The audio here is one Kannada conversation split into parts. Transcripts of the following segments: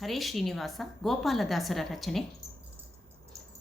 ಹರೇ ಶ್ರೀನಿವಾಸ, ಗೋಪಾಲದಾಸರ ರಚನೆ.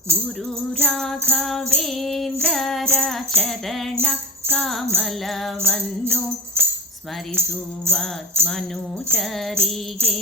ಗುರು ರಾಘವೇಂದ್ರರ ಚರಣ ಕಮಲವನ್ನು ಸ್ಮರಿಸುವ ಮನುಚರಿಗೆ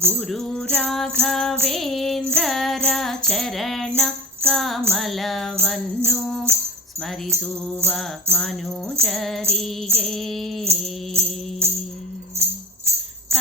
ಗುರು ರಾಘವೇಂದ್ರರ ಚರಣ ಕಮಲವನ್ನು ಸ್ಮರಿಸುವ ಮನುಜರಿಗೆ.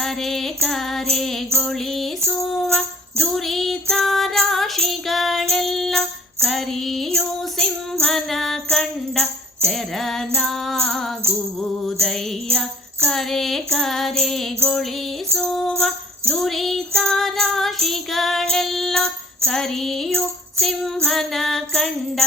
ಕರೆ ಕರೆ ಕರೆಗೊಳಿಸುವ ದುರಿತ ರಾಶಿಗಳೆಲ್ಲ ಕರಿಯು ಸಿಂಹನ ಕಂಡ ತೆರನಾಗುವುದಯ್ಯ. ಕರೆ ಕರೆ ಕರೆಗೊಳಿಸುವ ದುರಿತ ರಾಶಿಗಳೆಲ್ಲ ಕರಿಯು ಸಿಂಹನ ಕಂಡ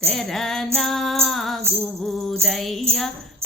ತೆರನಾಗುವುದಯ್ಯ.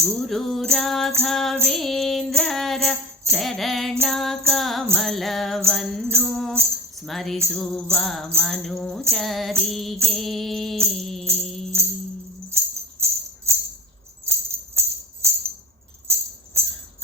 ಗುರು ರಾಘವೇಂದ್ರರ ಚರಣ ಕಮಲವನ್ನು ಸ್ಮರಿಸುವ ಮನುಜರಿಗೆ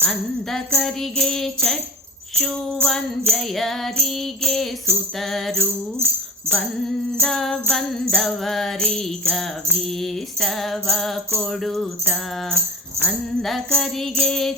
ಅಂಧಕರಿಗೆ ಚಕ್ಷುವಂಜಯರಿಗೆ ಸುತರು ಬಂದ ಬಂದವರೀಗ ಭೀಷ್ಟವ ಕೊಡುತ್ತ. ಅಂಧಕರಿಗೆ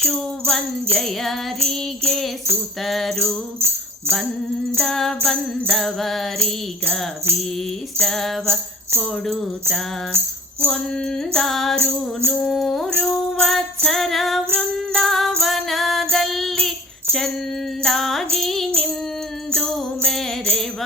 ಚಕ್ಷುವಂಜಯರಿಗೆ ಸುತರು. ಬಂದ ಬಂದವರಿಗ ಭೀಷ್ಟವ ಕೊಡುತ್ತ. ಒಂದಾರು ನೂರು ವತ್ಸರ ವೃಂದಾವನದಲ್ಲಿ ಚಂದಾಗಿ ನಿಂದು ಮೆರೆವ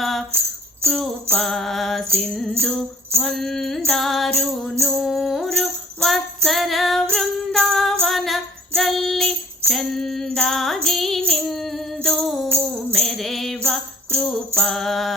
ಕೃಪಾ ಸಿಂಧು. ಒಂದಾರು ನೂರು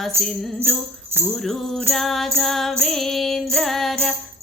सिन्धु गुरुराधवेन्द्रर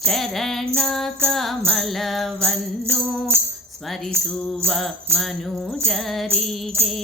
चरणकमलवन्नु कमलन् मनुजरिगे।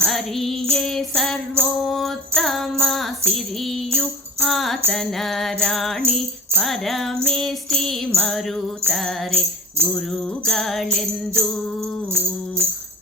हरिये सर्वोत्तम सिरियु आतन राणि परमेष्टि मरुतरे ಗುರುಗಳೆಂದು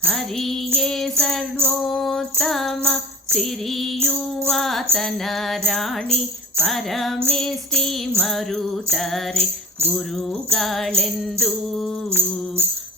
ಹರಿಯೇ ಸರ್ವೋತ್ತಮ ಸಿರಿಯುವಾತನ ರಾಣಿ ಪರಮೇಷ್ಠಿ ಮರುತಾರೆ ಗುರುಗಳೆಂದು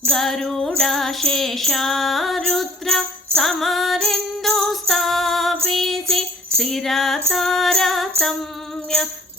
ಗರುಡ ಶೇಷಾರುದ್ರ ಸಮರೆಂದು ಸ್ಥಾಪಿಸಿ ಸ್ಥಿರ ತಾರತಮ್ಯ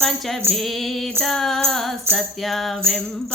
पञ्चभेद सत्यावेम्ब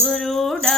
गुरुडशेषुद्र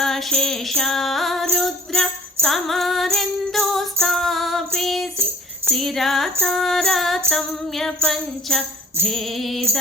तमरेन्दो स्थापिसि सिरा तारतम्य पञ्चभेद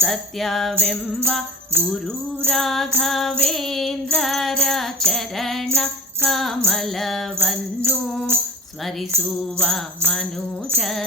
सत्यवेम्ब गुरुराघवेन्दरचरण कमलवनु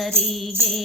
स्मनोचरिगे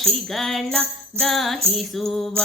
ರಾಶಿಗಳ ದಹಿಸುವ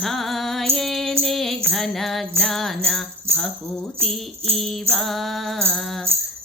ಘಾಯೇನೆ ಘನ ಜ್ಞಾನ ಭಕೂತಿ ಇವ.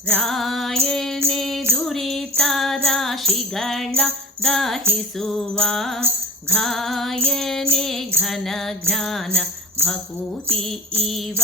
ರಾಯೇನೆ ದುರಿತ ರಾಶಿಗಳ ದಹಿಸುವ ಘಾಯನೆ ಘನ ಜ್ಞಾನ ಭಕೂತಿ ಇವ.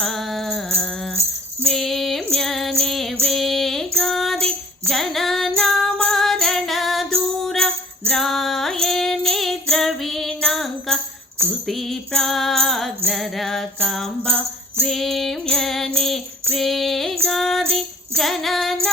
ವೇಮ್ಯನೆ ವೇಗಾದಿ ಜನನ ಮರಣ ದೂರ ದ್ರಾಯಣೆ कृतिप्राज्ञरकाम्ब वेम्यने वेगादि जननमरणदूर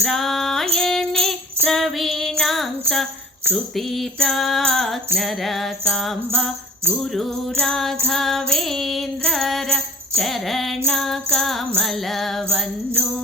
ग्रायणे द्रवीणाङ्क च कृतिप्राग्नरकाम्ब गुरुराघवेन्द्रर चरण कमलवन्धो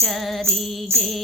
स्मनोचरिगे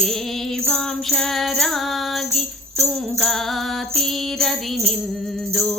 ದೇವಾಂಶರಾಗಿ ತುಂಗಾತೀರದಿ ನಿಂದು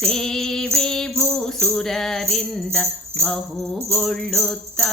ಸೇವೆ ಭೂಸುರರಿಂದ ಬಹುಗೊಳ್ಳುತ್ತಾ.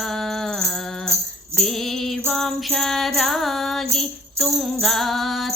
ದೇವಾಂಶರಾಗಿ ತುಂಗಾ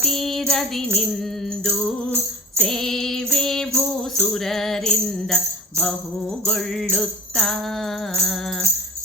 ತೀರದಿ ನಿಂದು ಸೇವೆ ಭೂಸುರರಿಂದ ಬಹುಗೊಳ್ಳುತ್ತಾ.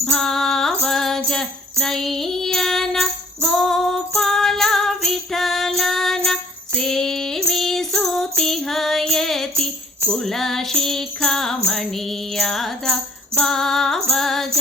ಭಾವಜ ನಯ್ಯನ ಗೋಪಾಲ ವಿಠಲನ ಸೇವಿಸುತಿಹಯತಿ ಕುಲಶಿಖಾಮಣಿಯಾದ ಬಾಬಜನಯ್ಯನ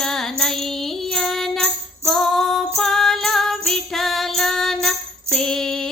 ಗೋಪಾಲ ವಿಠಲನ ಸೇವಿಸುತಿಹಯತಿ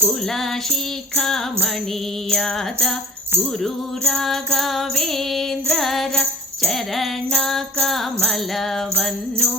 ಕುಲಶಿಖಾಮಣಿಯಾದ ಗುರು ರಾಘವೇಂದ್ರರ ಚರಣ ಕಮಲವನ್ನು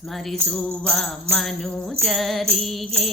ಸ್ಮರಿಸುವ ಮನುಜರಿಗೆ.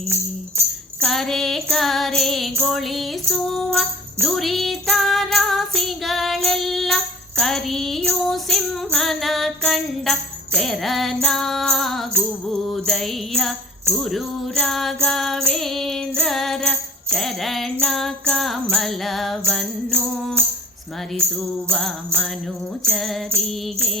ಕರೆ ಕರೆಗೊಳಿಸುವ ದುರಿತ ರಾಶಿಗಳೆಲ್ಲ ಕರಿಯು ಸಿಂಹನ ಕಂಡ ತೆರನಾಗುವುದಯ್ಯ ಗುರು ರಾಘವೇಂದ್ರರ ಚರಣ ಕಮಲವನ್ನು ಸ್ಮರಿಸುವ ಮನುಜರಿಗೆ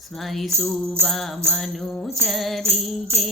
ಸ್ಮರಿಸುವ ಮನುಜರಿಗೆ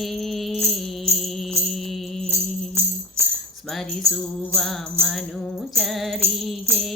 ಸ್ಮರಿಸುವ ಮನುಜರಿಗೆ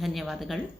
ಧನ್ಯವಾದಗಳು